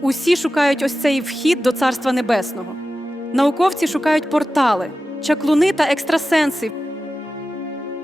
Усі шукають ось цей вхід до Царства Небесного. Науковці шукають портали, чаклуни та екстрасенси.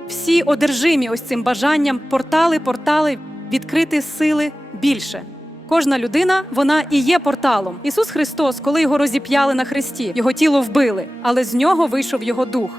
Всі одержимі ось цим бажанням портали, портали, відкрити сили більше. Кожна людина, вона і є порталом. Ісус Христос, коли його розіп'яли на хресті, його тіло вбили, але з нього вийшов його дух.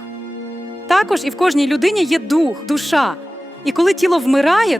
Також і в кожній людині є дух, душа. І коли тіло вмирає,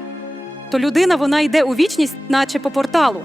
то людина вона йде у вічність, наче по порталу.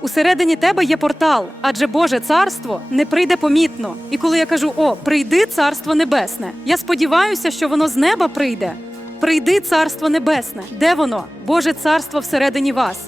Усередині тебе є портал, адже Боже царство не прийде помітно. І коли я кажу, о, прийди царство небесне, я сподіваюся, що воно з неба прийде. Прийди царство небесне. Де воно? Боже царство всередині вас.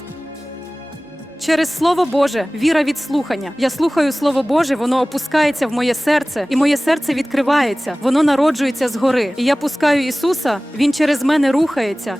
Через Слово Боже, віра від слухання. Я слухаю Слово Боже, воно опускається в моє серце, і моє серце відкривається, воно народжується згори. І я пускаю Ісуса, Він через мене рухається.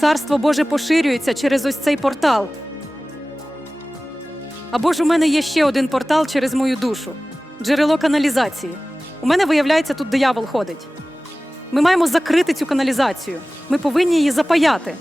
Царство Боже поширюється через ось цей портал. Або ж у мене є ще один портал через мою душу джерело каналізації. У мене, виявляється, тут диявол ходить. Ми маємо закрити цю каналізацію. Ми повинні її запаяти.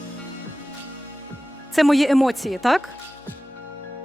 Це мої емоції, так?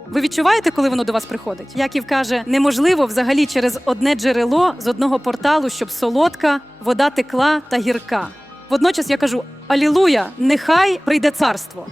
Ви відчуваєте, коли воно до вас приходить? Яків каже, неможливо взагалі через одне джерело з одного порталу, щоб солодка, вода текла та гірка. Водночас я кажу: Алілуя, нехай прийде царство.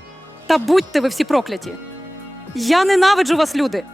Та будьте ви всі прокляті. Я ненавиджу вас, люди.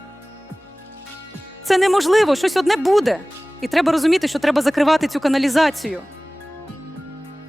Це неможливо, щось одне буде. І треба розуміти, що треба закривати цю каналізацію.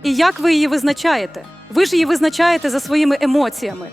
І як ви її визначаєте? Ви ж її визначаєте за своїми емоціями.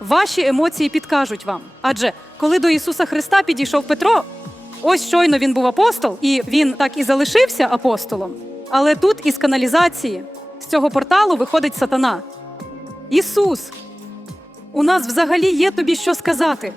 Ваші емоції підкажуть вам. Адже коли до Ісуса Христа підійшов Петро, ось щойно він був апостол, і він так і залишився апостолом. Але тут із каналізації, з цього порталу виходить сатана. Ісус, у нас взагалі є тобі що сказати.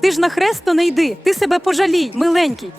Ти ж на хрест то не йди, ти себе пожалій, миленький.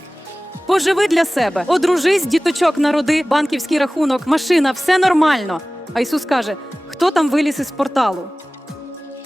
Поживи для себе, одружись, діточок народи, банківський рахунок, машина, все нормально. А Ісус каже: хто там виліз із порталу?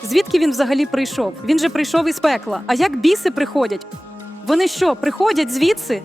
Звідки він взагалі прийшов? Він же прийшов із пекла. А як біси приходять? Вони що, приходять звідси?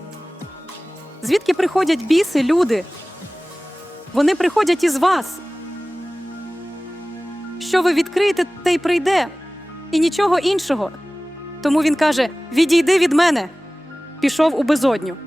Звідки приходять біси, люди? Вони приходять із вас. Що ви відкриєте, те й прийде, і нічого іншого. Тому він каже: Відійди від мене. Пішов у безодню.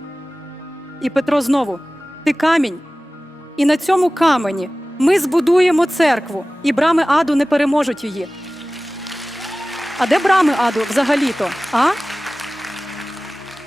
І Петро знову: Ти камінь. І на цьому камені ми збудуємо церкву, і брами аду не переможуть її. А де брами аду взагалі-то? А?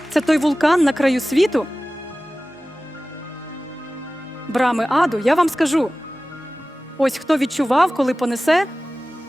Це той вулкан на краю світу? Брами аду, я вам скажу. Ось хто відчував, коли понесе,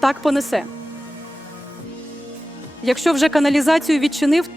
так понесе. Якщо вже каналізацію відчинив,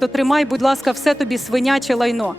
то тримай, будь ласка, все тобі свиняче лайно.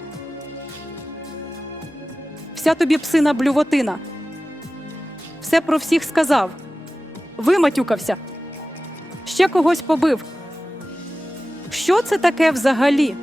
Вся тобі псина блювотина. Все про всіх сказав. Виматюкався. Ще когось побив. Що це таке взагалі?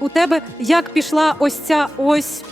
У тебе як пішла ось ця ось.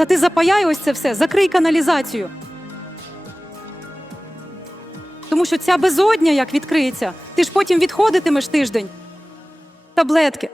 Та ти запаяй ось це все, закрий каналізацію. Тому що ця безодня як відкриється, ти ж потім відходитимеш тиждень. Таблетки.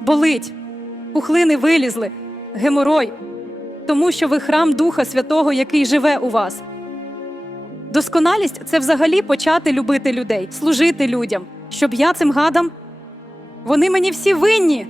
Болить, пухлини вилізли, геморой. Тому що ви храм Духа Святого, який живе у вас. Досконалість це взагалі почати любити людей, служити людям, щоб я цим гадам. Вони мені всі винні.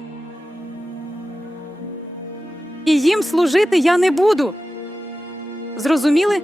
І їм служити я не буду. Зрозуміли?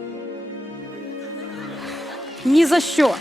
Ні за що.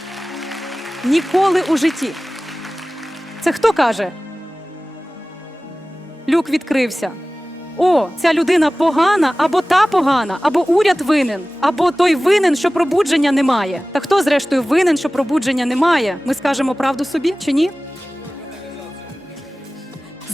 Ніколи у житті. Це хто каже? Люк відкрився. О, ця людина погана, або та погана, або уряд винен, або той винен, що пробудження немає. Та хто, зрештою, винен, що пробудження немає? Ми скажемо правду собі чи ні?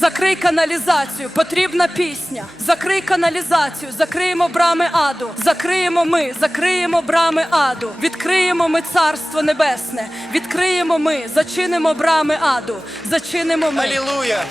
Закрий каналізацію, потрібна пісня. Закрий каналізацію, закриємо брами аду. Закриємо ми, закриємо брами аду. Відкриємо ми царство небесне. Відкриємо ми, зачинимо брами аду. Зачинимо ми. Алілуя!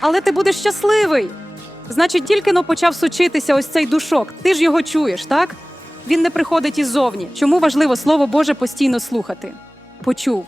Але ти будеш щасливий. Значить, тільки но почав сучитися ось цей душок. Ти ж його чуєш, так? Він не приходить іззовні. Чому важливо Слово Боже постійно слухати? Почув.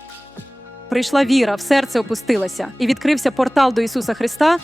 Прийшла віра, в серце опустилася, і відкрився портал до Ісуса Христа.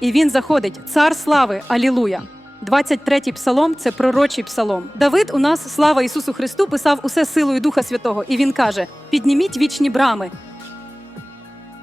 І він заходить: Цар слави, Алілуя! 23-й псалом це пророчий псалом. Давид у нас, слава Ісусу Христу, писав усе силою Духа Святого, і він каже: Підніміть вічні брами.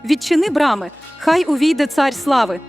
Відчини брами, хай увійде цар слави.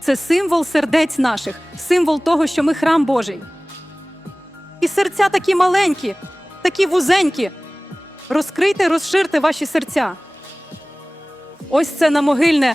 Це символ сердець наших, символ того, що ми храм Божий. І серця такі маленькі, такі вузенькі. Розкрийте, розширте ваші серця. Ось це на могильне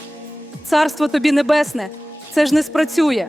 царство тобі небесне. Це ж не спрацює.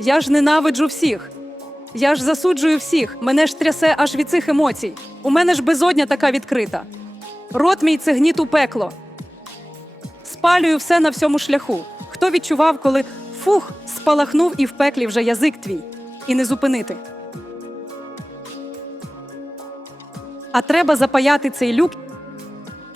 Я ж ненавиджу всіх. Я ж засуджую всіх. Мене ж трясе аж від цих емоцій. У мене ж безодня така відкрита. Рот мій це гніт у пекло. Спалюю все на всьому шляху. Хто відчував, коли фух, спалахнув і в пеклі вже язик твій, і не зупинити. А треба запаяти цей люк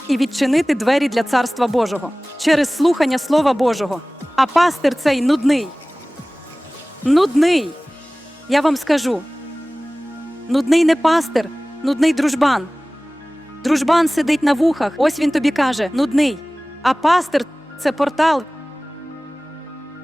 і відчинити двері для царства Божого через слухання Слова Божого. А пастир цей нудний. Нудний. Я вам скажу. Нудний не пастир, нудний дружбан. Дружбан сидить на вухах, ось він тобі каже, нудний. А пастир це портал.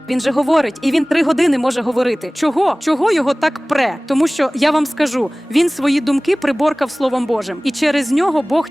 Він же говорить, і він три години може говорити. Чого? Чого його так пре? Тому що я вам скажу, він свої думки приборкав Словом Божим, і через нього Бог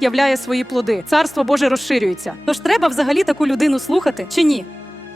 являє свої плоди. Царство Боже розширюється. Тож треба взагалі таку людину слухати чи ні?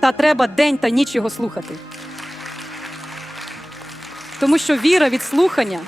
Та треба день та ніч його слухати. Тому що віра від слухання,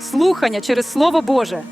слухання через Слово Боже,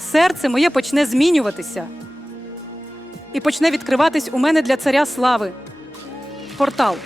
серце моє почне змінюватися і почне відкриватись у мене для царя слави. Портал.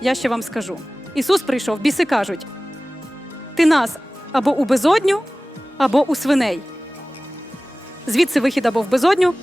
Я ще вам скажу. Ісус прийшов, біси кажуть: ти нас або у безодню, або у свиней. Звідси вихід або в безодню,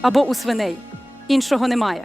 або у свиней. Іншого немає.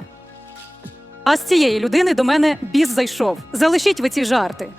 А з цієї людини до мене біс зайшов. Залишіть ви ці жарти.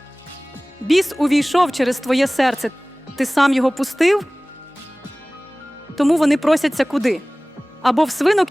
Біс увійшов через твоє серце. Ти сам його пустив, тому вони просяться куди? Або в свинок,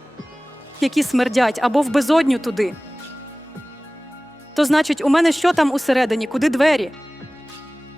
які смердять, або в безодню туди. То значить, у мене що там усередині? Куди двері?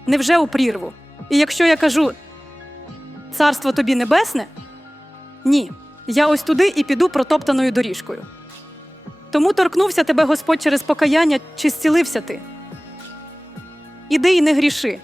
Невже у прірву? І якщо я кажу царство тобі небесне, ні. Я ось туди і піду протоптаною доріжкою. Тому торкнувся тебе Господь через покаяння, чи зцілився ти. Іди і не гріши.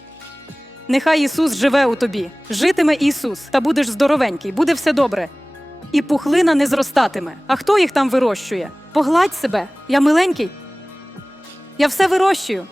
Нехай Ісус живе у тобі. Житиме Ісус, та будеш здоровенький, буде все добре. І пухлина не зростатиме. А хто їх там вирощує? Погладь себе, я миленький. Я все вирощую.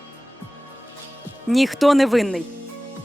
Ніхто не винний.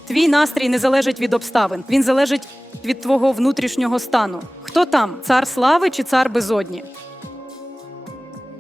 Твій настрій не залежить від обставин, він залежить від твого внутрішнього стану. Хто там? Цар слави чи цар безодні?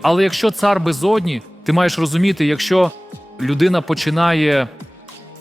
Але якщо цар безодні, ти маєш розуміти, якщо людина починає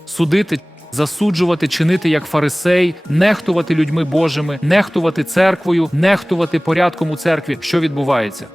судити, засуджувати, чинити як фарисей, нехтувати людьми Божими, нехтувати церквою, нехтувати порядком у церкві, що відбувається?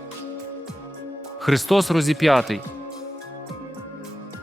Христос розіп'ятий.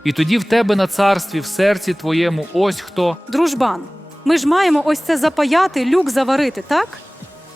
І тоді в тебе на царстві, в серці твоєму, ось хто Дружбан. Ми ж маємо ось це запаяти, люк заварити, так?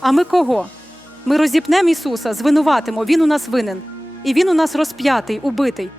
А ми кого? Ми розіпнемо Ісуса, звинуватимо, Він у нас винен. І Він у нас розп'ятий, убитий.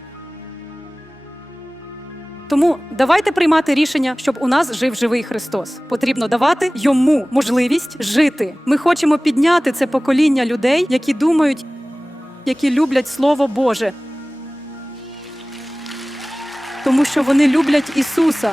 Тому давайте приймати рішення, щоб у нас жив живий Христос. Потрібно давати йому можливість жити. Ми хочемо підняти це покоління людей, які думають, які люблять Слово Боже. Тому що вони люблять Ісуса.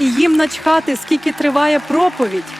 І їм начхати, скільки триває проповідь,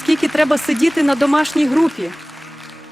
скільки треба сидіти на домашній групі,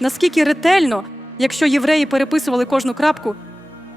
наскільки ретельно, якщо євреї переписували кожну крапку,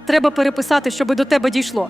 треба переписати, щоб до тебе дійшло,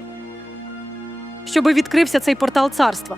щоб відкрився цей портал царства.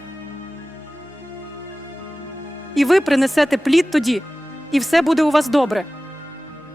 І ви принесете плід тоді, і все буде у вас добре.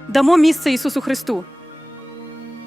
Дамо місце Ісусу Христу.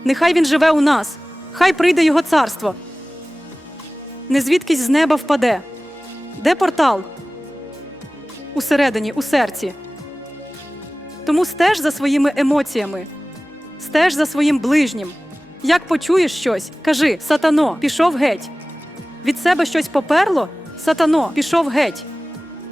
Нехай Він живе у нас, хай прийде Його царство не звідкись з неба впаде. Де портал? Усередині, у серці. Тому стеж за своїми емоціями, стеж за своїм ближнім. Як почуєш щось, кажи сатано, пішов геть. Від себе щось поперло, сатано, пішов геть.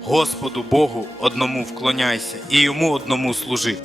Господу Богу одному вклоняйся і йому одному служи.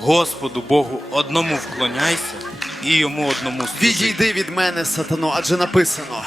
Господу Богу одному вклоняйся і йому одному служи. Відійди від мене, сатано, адже написано.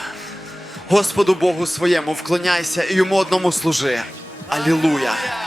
Господу Богу своєму вклоняйся і йому одному служи. Алілуя!